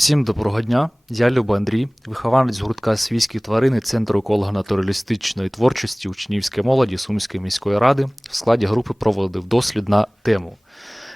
Всім доброго дня. Я Люба Андрій, вихованець гуртка свійські тварини Центру еколого-натуралістичної творчості учнівської молоді Сумської міської ради в складі групи проводив дослід на тему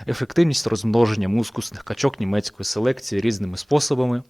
ефективність розмноження мускусних качок німецької селекції різними способами,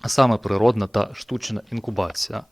а саме природна та штучна інкубація.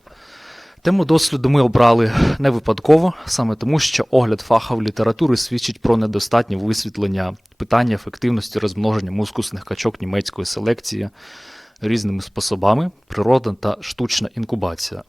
Тему досліду ми обрали не випадково, саме тому, що огляд фахової літератури свідчить про недостатнє висвітлення питання ефективності розмноження мускусних качок німецької селекції різними способами, природна та штучна інкубація.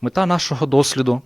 Мета нашого досліду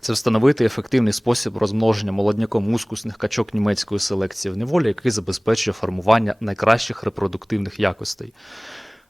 це встановити ефективний спосіб розмноження молодняком мускусних качок німецької селекції в неволі, який забезпечує формування найкращих репродуктивних якостей.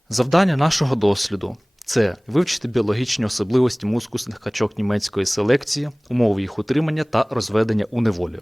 Завдання нашого досліду це вивчити біологічні особливості мускусних качок німецької селекції, умови їх утримання та розведення у неволі.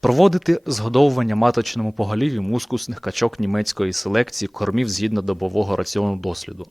Проводити згодовування маточному поголів'ю мускусних качок німецької селекції кормів згідно добового раціону досліду.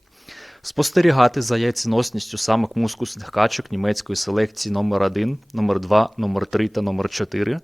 Спостерігати за яйценосністю самок мускусних качок німецької селекції номер 1 номер 2 номер 3 та номер 4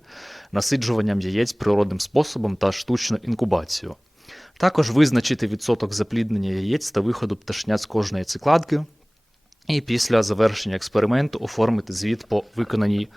насиджуванням яєць природним способом та штучну інкубацію. Також визначити відсоток запліднення яєць та виходу пташнят з кожної цикладки, і після завершення експерименту оформити звіт по виконаній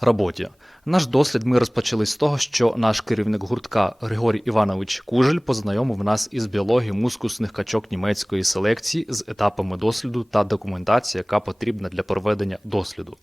роботі. Наш дослід ми розпочали з того, що наш керівник гуртка Григорій Іванович Кужель познайомив нас із біологією мускусних качок німецької селекції з етапами досліду та документації, яка потрібна для проведення досліду.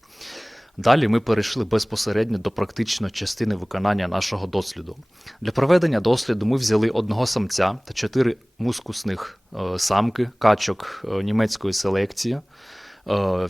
Далі ми перейшли безпосередньо до практичної частини виконання нашого досліду. Для проведення досліду ми взяли одного самця та чотири мускусних е, самки качок е, німецької селекції. Е,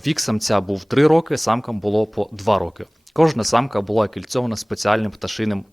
Вік самця був 3 роки, самкам було по 2 роки. Кожна самка була кільцьована спеціальним пташиним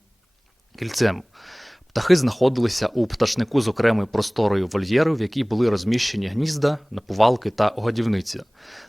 кільцем. Птахи знаходилися у пташнику з окремою просторою вольєру, в якій були розміщені гнізда, напувалки та годівниці.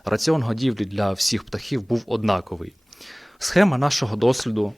Раціон годівлі для всіх птахів був однаковий. Схема нашого досліду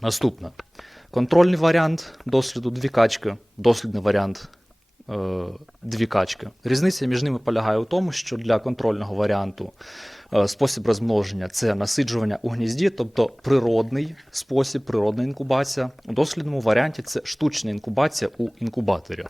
наступна: контрольний варіант досліду дві качки, дослідний варіант дві качки. Різниця між ними полягає у тому, що для контрольного варіанту е, спосіб розмноження це насиджування у гнізді, тобто природний спосіб, природна інкубація. У дослідному варіанті це штучна інкубація у інкубаторі.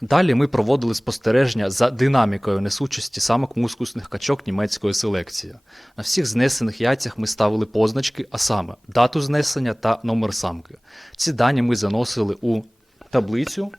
Далі ми проводили спостереження за динамікою несучості самок мускусних качок німецької селекції. На всіх знесених яйцях ми ставили позначки, а саме дату знесення та номер самки. Ці дані ми заносили у таблицю,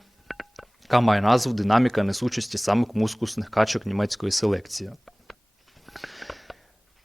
яка має назву Динаміка несучості самок мускусних качок німецької селекції.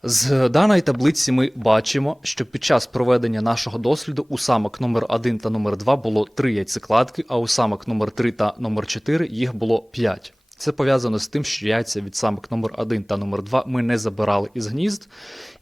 З даної таблиці ми бачимо, що під час проведення нашого досліду у самок номер 1 та номер 2 було 3 яйцекладки, а у самок номер 3 та номер 4 їх було 5. Це пов'язано з тим, що яйця від самок номер 1 та номер 2 ми не забирали із гнізд,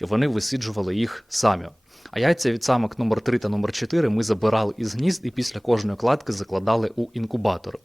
і вони висиджували їх самі. А яйця від самок номер 3 та номер 4 ми забирали із гнізд і після кожної кладки закладали у інкубатор.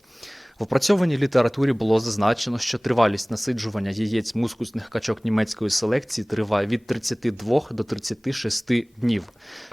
В опрацьованій літературі було зазначено, що тривалість насиджування яєць мускусних качок німецької селекції триває від 32 до 36 днів.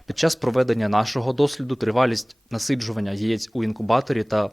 Під час проведення нашого досліду тривалість насиджування яєць у інкубаторі та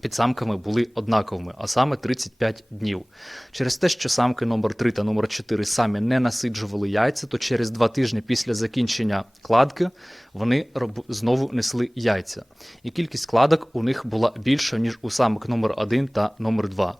під самками були однаковими, а саме 35 днів. Через те, що самки номер 3 та номер 4 самі не насиджували яйця, то через два тижні після закінчення кладки вони знову несли яйця. І кількість кладок у них була більша, ніж у самок номер 1 та номер 2.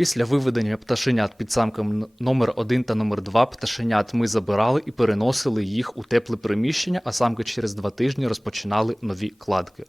Після виведення пташенят під самками номер 1 та номер 2 пташенят ми забирали і переносили їх у тепле приміщення, а самки через два тижні розпочинали нові кладки.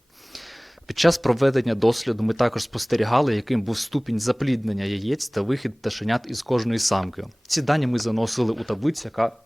Під час проведення досліду ми також спостерігали, яким був ступінь запліднення яєць та вихід пташенят із кожної самки. Ці дані ми заносили у таблицю, яка,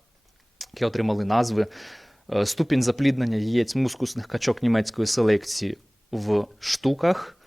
які отримали назви е, ступінь запліднення яєць мускусних качок німецької селекції в штуках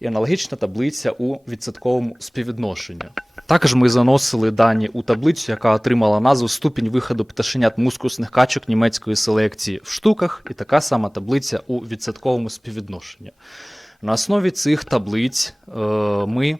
і аналогічна таблиця у відсотковому співвідношенні. Також ми заносили дані у таблицю, яка отримала назву ступінь виходу пташенят мускусних качок німецької селекції в штуках, і така сама таблиця у відсотковому співвідношенні. На основі цих таблиць е, ми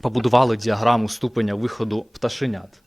побудували діаграму ступеня виходу пташенят.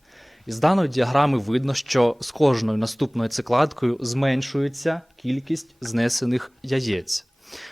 Із даної діаграми видно, що з кожною наступною цикладкою зменшується кількість знесених яєць.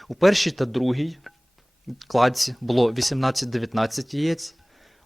У першій та другій кладці було 18-19 яєць,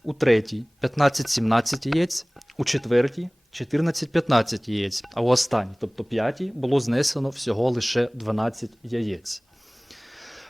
у третій 15-17 яєць, у четвертій 14-15 яєць, а у останній, тобто п'ятій, було знесено всього лише 12 яєць.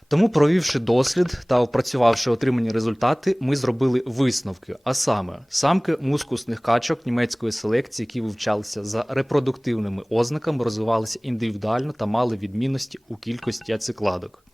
Тому, провівши дослід та опрацювавши отримані результати, ми зробили висновки. А саме, самки мускусних качок німецької селекції, які вивчалися за репродуктивними ознаками, розвивалися індивідуально та мали відмінності у кількості ацикладок.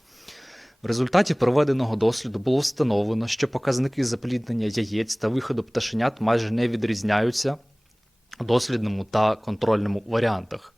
В результаті проведеного досліду було встановлено, що показники запліднення яєць та виходу пташенят майже не відрізняються у дослідному та контрольному варіантах.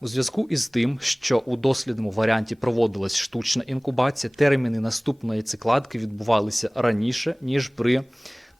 У зв'язку із тим, що у дослідному варіанті проводилась штучна інкубація, терміни наступної цикладки відбувалися раніше, ніж при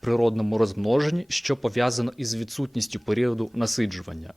природному розмноженні, що пов'язано із відсутністю періоду насиджування.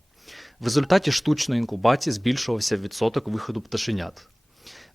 В результаті штучної інкубації збільшувався відсоток виходу пташенят.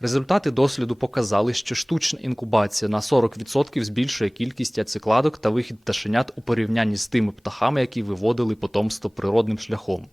Результати досліду показали, що штучна інкубація на 40% збільшує кількість яйцекладок та вихід пташенят у порівнянні з тими птахами, які виводили потомство природним шляхом.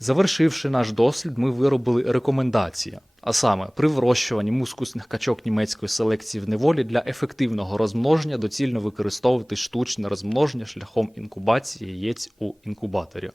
Завершивши наш дослід, ми виробили рекомендації. А саме, при вирощуванні мускусних качок німецької селекції в неволі для ефективного розмноження доцільно використовувати штучне розмноження шляхом інкубації яєць у інкубаторі.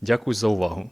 Дякую за увагу.